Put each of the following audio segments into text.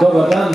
Dobar dan.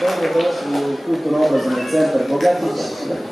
Dobrodošli u kulturno-obrazovni centar Bogatić.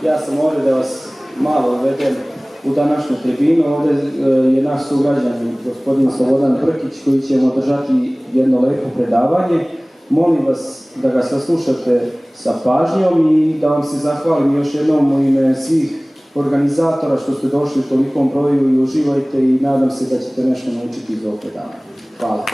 Ja sam ovdje da vas malo uvedem u današnju tribinu. Ovdje e, je naš sugrađan, gospodin Slobodan Brkić, koji će vam održati jedno lepo predavanje. Molim vas da ga saslušate sa pažnjom i da vam se zahvalim još jednom u ime svih organizatora što ste došli u tolikom broju i uživajte i nadam se da ćete nešto naučiti iz ovog predavanja. Hvala.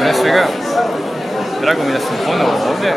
Pre svega, drago mi da sam ponovo ovdje,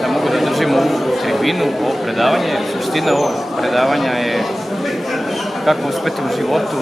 da mogu da držim ovu tribinu, ovo predavanje. Suština ovog predavanja je kako uspjeti u životu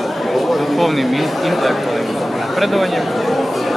duhovnim i intelektualnim napredovanjem.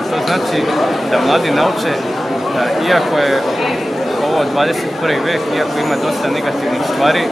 To znači da mladi nauče da iako je ovo 21. vek, iako ima dosta negativnih stvari,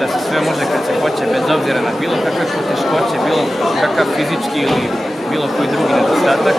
da se sve može kad se hoće, bez obzira na bilo kakve poteškoće, bilo kakav fizički ili bilo koji drugi nedostatak.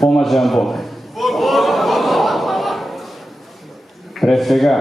Pomaže vam Bog. Pre svega,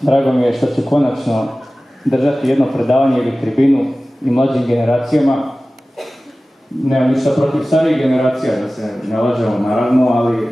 drago mi je što ću konačno držati jedno predavanje ili tribinu i mlađim generacijama. Nemam ništa protiv starijih generacija, da se ne lažemo naravno, ali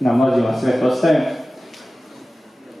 na mlađima sve ostaje.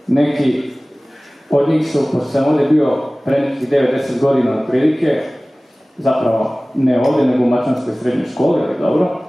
Neki od njih su, pošto sam ovdje bio pre nekih 9-10 godina otprilike, zapravo ne ovdje, nego u Mačanskoj srednjoj školi, ali dobro.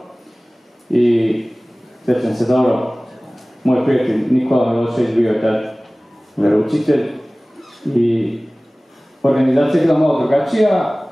I sjećam se dobro, moj prijatelj Nikola Milošević bio je tad veroučitelj i organizacija je bila malo drugačija.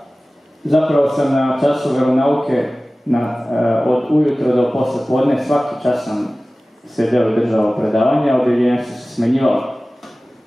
Zapravo sam na času veronauke na, eh, od ujutro do posle podne, svaki čas sam sedeo i držao predavanja, odjeljenja su se smenjivalo.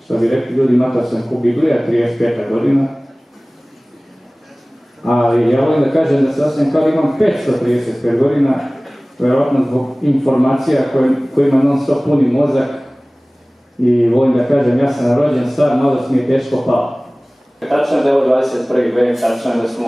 Što bi rekli ljudi, makar sam ku Biblija, 35. godina. Ali ja volim da kažem da osjećam kao imam 535 godina, vjerojatno zbog informacija kojima non stop puni mozak i volim da kažem ja sam rođen star, malo mi je teško pao. Tačno je da je ovo 21. vek, tačno da smo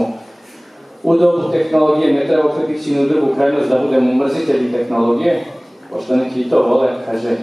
u dobu tehnologije, ne treba otići ni u drugu krajnost da budemo mrzitelji tehnologije, pošto neki i to vole, kaže,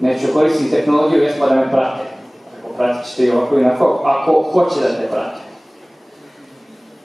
neću koristiti tehnologiju, jesmo da me prate. Ako pratit ćete i ovako i onako, ako hoće da te prate.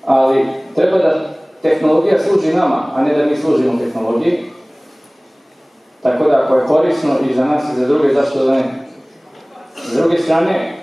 Ali treba da tehnologija služi nama, a ne da mi služimo tehnologiji. Tako da ako je korisno i za nas i za druge, zašto da ne? S druge strane,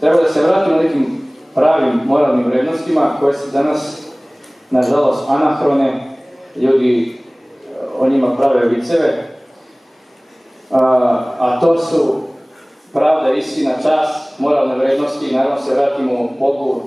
treba da se vratimo nekim pravim moralnim vrednostima koje su danas, nažalost, anahrone. Ljudi o njima prave viceve. A, a to su pravda, istina, čast, moralne vrednosti i naravno se vratimo Bogu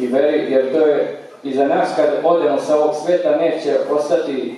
i veri, jer to je i za nas kad odemo sa ovog sveta neće ostati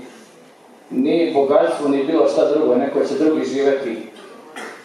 ni bogatstvo, ni bilo šta drugo, neko će drugi živjeti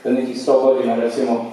do nekih sto godina, recimo,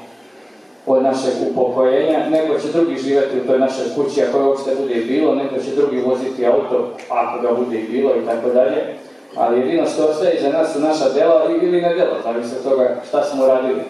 od našeg upokojenja, nego će drugi živjeti u toj našoj kući, ako je uopšte bude i bilo, neko će drugi voziti auto, ako ga bude i bilo i tako dalje. Ali jedino što ostaje za nas su naša dela ili ne dela, zavisi od toga šta smo uradili.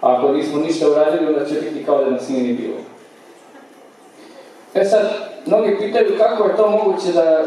Ako nismo ništa uradili, onda će biti kao da nas nije ni bilo. E sad, mnogi pitaju kako je to moguće da,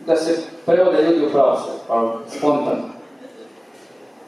da se prevode ljudi u pravoslavlje, pa spontano.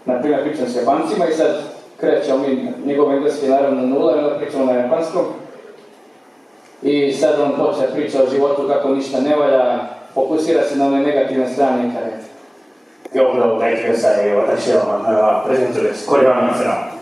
Naprimjer, pričam s Japancima i sad krećemo mi, njegov engleski naravno nula, onda pričamo na japanskom. I sad on počne priča o životu kako ništa ne valja, fokusira se na one negativne strane i kada je 今日の大救済私はプレゼントです。これは皆さん。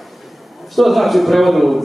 Što znači u prevodu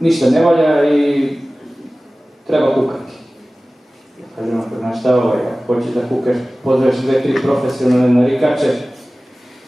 ništa ne valja i treba kukati. Kažem, ako znaš šta ovo je, hoćeš da kukaš, pozoveš dve, tri profesionalne narikače,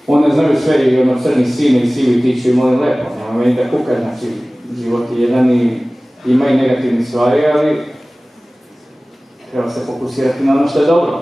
one znaju sve i ono crni sine i sivi tiču i molim lepo, nema meni da kuka, znači život je jedan i ima i negativne stvari, ali treba se fokusirati na ono što je dobro.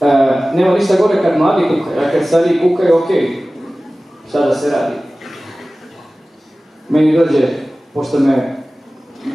E, nema ništa gore kad mladi kukaju, a kad stariji kukaju, ok, šta da se radi? Meni dođe, pošto me,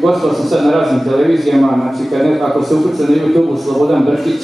gostao sam sad na raznim televizijama, znači kad ne, ako se ukrca na YouTube-u Slobodan Brkić,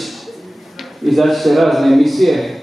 izaći će razne emisije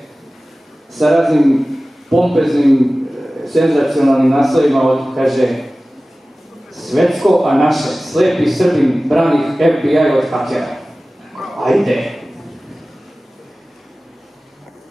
sa raznim pompeznim, e, senzacionalnim naslovima od, kaže, Svetsko, a naše, slepi Srbin brani FBI od hakera. Ajde!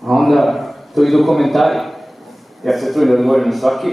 A onda tu idu komentari. Ja se trudim da odgovorim na svaki.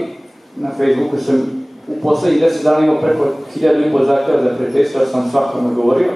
na Facebooku sam u posljednjih deset dana imao preko hiljadu i pol zahtjeva za prijateljstvo, ja sam svakome govorio.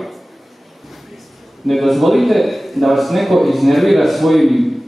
Ne dozvolite da vas neko iznervira svojim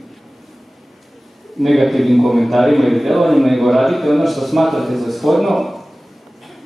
negativnim komentarima ili djelovanjem, nego radite ono što smatrate za shodno.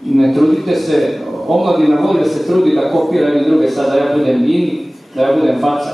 Ne trudite se, omladina voli da se trudi da kopira jedne druge, sad da ja budem in, da ja budem faca.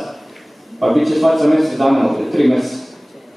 Pa bit će faca mjesec dana ovdje, tri mjeseca.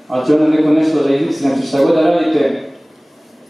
Ali će onda neko nešto da izmisli, znači šta god da radite,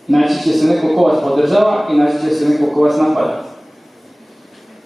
naći će se neko ko vas podržava i naći će se neko ko vas napada.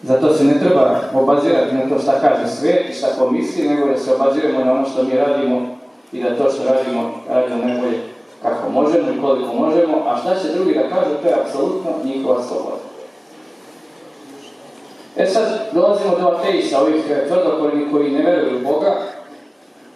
Zato se ne treba obazirati na to šta kaže svijet i šta ko misli, nego da se obaziramo na ono što mi radimo i da to što radimo, radimo najbolje kako možemo i koliko možemo, a šta će drugi da kažu, to je apsolutno njihova sloboda. E sad dolazimo do ateista, ovih e, tvrdokorni koji ne veruju u Boga.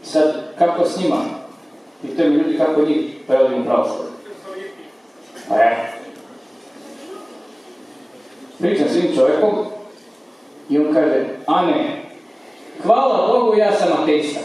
Sad, kako s njima? Pitaju mi ljudi kako njih prevodimo pravoslov. A ja. Pričam s čovjekom i on kaže, a ne, hvala Bogu, ja sam ateista.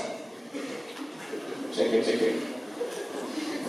Čekaj, čekaj.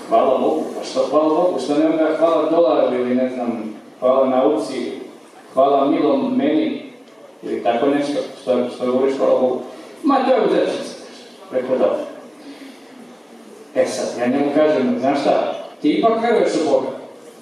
Hvala Bogu, pa što hvala Bogu, što ne onda hvala dolaru ili ne znam, hvala nauci, hvala milom meni, ili tako nešto, što, što govoriš hvala Bogu. Ma to je uzrečica, rekao dobro. E sad, ja njemu kažem, znaš šta, ti ipak veruješ u Boga.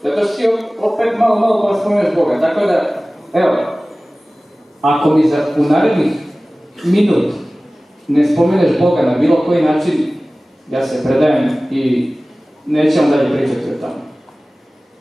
Zato što ti opet malo, malo pa spomeneš Boga. Tako da, evo, ako mi za u narednih minut ne spomeneš Boga na bilo koji način, ja se predajem i nećemo dalje pričati o tome.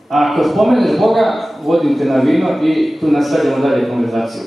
A ako spomeneš Boga, vodim te na vino i tu nastavljamo dalje konverzaciju.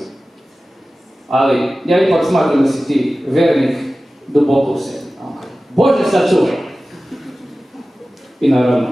Ali ja ipak smatram da si ti vernik duboko u sebi. Bože sačuvaj! I naravno,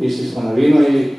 išli smo na vino i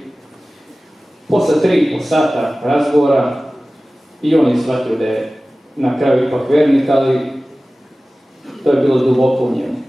posle tri po sata razgovora i on je shvatio da je na kraju ipak vernik, ali to je bilo duboko u njemu.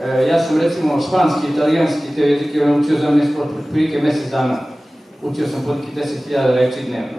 E, ja sam recimo španski, italijanski, te jezike učio za nešto prilike mjesec dana. Učio sam potki 10.000 reči dnevno.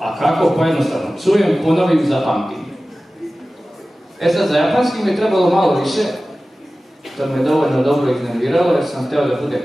A kako? Pa jednostavno. Čujem, ponovim, zapamtim. E sad, za japanski mi je trebalo malo više, to me dovoljno dobro iznerviralo jer sam htio da bude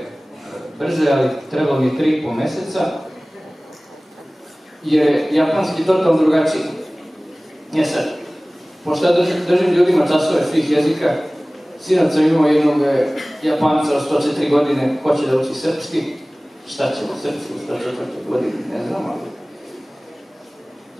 brže, ali trebalo mi je tri po mjeseca, jer je japanski totalno drugačiji. E sad, pošto ja držim ljudima časove svih jezika, sinac sam imao jednog e, Japanca od 104 godine, hoće da uči srpski, šta ćemo srpski u 104 godine, ne znam, ali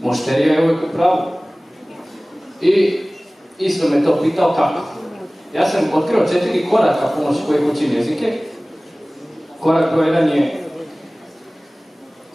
Mošterija je uvijek u pravu. I isto me to pitao kako. Ja sam otkrio četiri koraka pomoću kojih učim jezike. Korak broj jedan je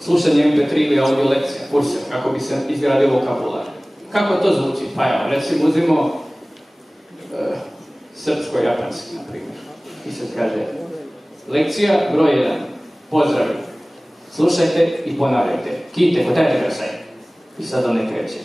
slušanje MP3 ili audio lekcija, kursa, kako bi se izgradio vokabular. Kako to zvuči? Pa ja, recimo uzimo srpsko-japanski, na primjer. I se kaže, lekcija broj jedan, pozdrav, slušajte i ponavljajte. Kite, kotajte ga sajte. I sad on ne kreće.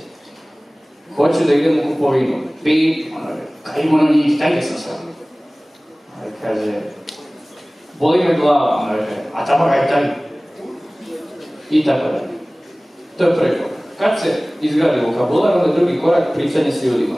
Hoću da idem u kupovinu. Pi, ono je, kaj ima na njih, sam. Ono kaže, boli me glava, ono je, a tamo ga je taj. I tako da. To je korak. Kad se izgradi vokabular, onda drugi korak pričanje s ljudima.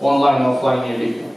Online, offline je bitno.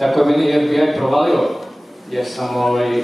Tako je meni FBI provalio, jer sam ovaj,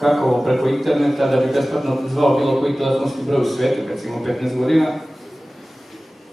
kako preko interneta da bi besplatno zvao bilo koji telefonski broj u svijetu, recimo 15 godina.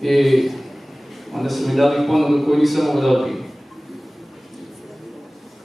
I onda su mi dali ponudu koju nisam mogu da odbijem.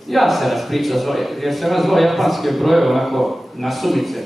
Ja se raspričao zvao, jer sam razvao japanske broje onako na sumice.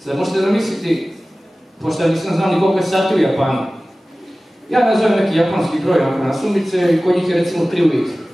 Sad možete zamisliti, pošto ja nisam znao ni koliko je sati u Japanu. Ja nazovem neki japanski broj onako na sumice i kod njih je recimo tri ujutru.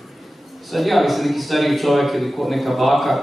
Sad javi se neki stariji čovjek ili neka baka,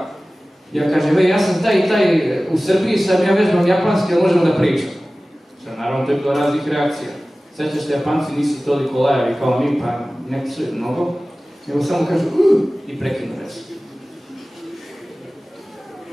ja kažem, ve, ja sam taj i taj u Srbiji, sam ja vežbam japanski, ali možemo da pričam. Sad, naravno, to je bilo raznih reakcija. Svećaš da Japanci nisu toliko lajavi kao mi, pa ne psuje mnogo, nego samo kažu, uh, i prekinu reč.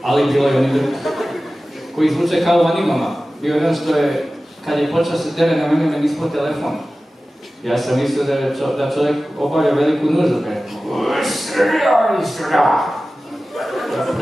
Ali bilo je oni drugi, koji zvuče kao u animama. Bio je što je, kad je počeo se dere na mene, meni ispod telefon. Ja sam mislio da, je da čovjek obavlja veliku nuždu, kaže,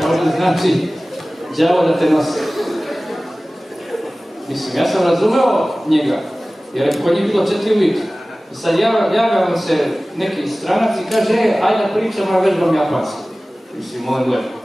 Možda znači đavo da te nosi. Mislim, ja sam razumeo njega, jer je kod njih bilo četiri uvijek. I sad javlja, vam se neki stranac i kaže, e, ajde da pričamo, ja vežbam japanski. Mislim, molim lepo.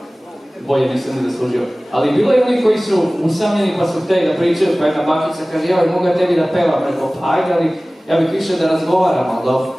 Bolje nisam ne zaslužio. Ali bilo je oni koji su usamljeni pa su htjeli da pričaju, pa jedna bakica kaže, joj, mogu tebi da pevam, rekao, pa ajde, ali ja bih više da razgovaram, ali dobro.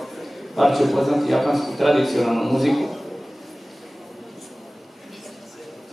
Bar ću upoznati japansku tradicionalnu muziku.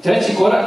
Treći korak,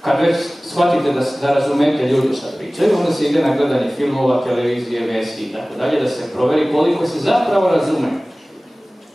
kad već shvatite da, da razumete ljudi šta pričaju, onda se ide na gledanje filmova, televizije, vesti i tako dalje, da se proveri koliko se zapravo razume.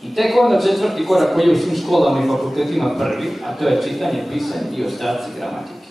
I tek onda četvrti korak koji je u svim školama i fakultetima prvi, a to je čitanje, pisanje i ostaci gramatike.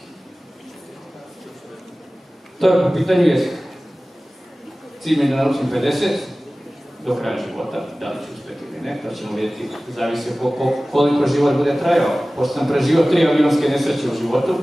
To je po pitanju jezika. Cilj naučim 50 do kraja života, da li ću uspjeti ili ne, to ćemo vidjeti, zavisi koliko život bude trajao. Pošto sam preživio tri avionske nesreće u životu,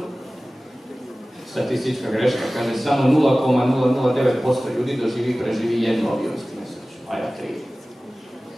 statistička greška kaže samo 0,009% ljudi doživi preživi jednu avionsku nesreću, a ja tri.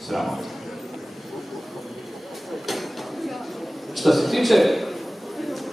Sramotno. Što se tiče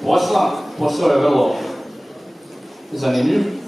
posla, posao je vrlo zanimljiv.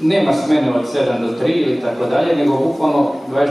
Nema smene od 7 do 3 ili tako dalje, nego bukvalno 24-7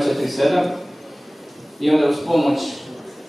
i onda uz pomoć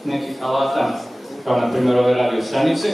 nekih alata, kao na primjer ove radio stanice,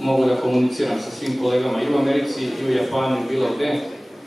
mogu da komuniciram sa svim kolegama i u Americi i u Japanu i bilo gdje.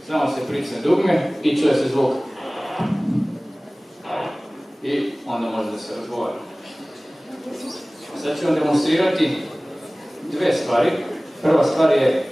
Samo se pricne dugme i čuje se zvuk. I onda može da se razgovara. Sad ću vam demonstrirati dve stvari. Prva stvar je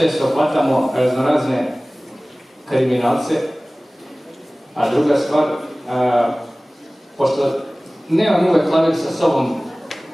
često hvatamo raznorazne kriminalce, a druga stvar, pošto nemam uvek klavir sa sobom,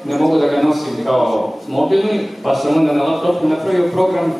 ne mogu da ga nosim kao mobilni, pa sam onda na laptopu napravio program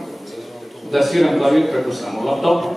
da sviram klavir preko samo laptopu.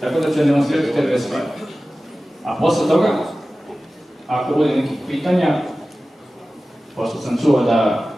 Tako da ću demonstrirati te dve stvari. A posle toga, ako bude nekih pitanja, pošto sam čuo da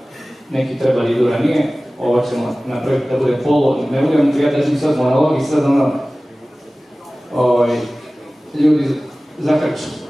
neki treba da idu ranije, ovo ćemo napraviti da bude polo, ne budem, držim sad monolog i sad ono, ovaj, ljudi zakrču